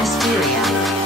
Mysteria.